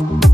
you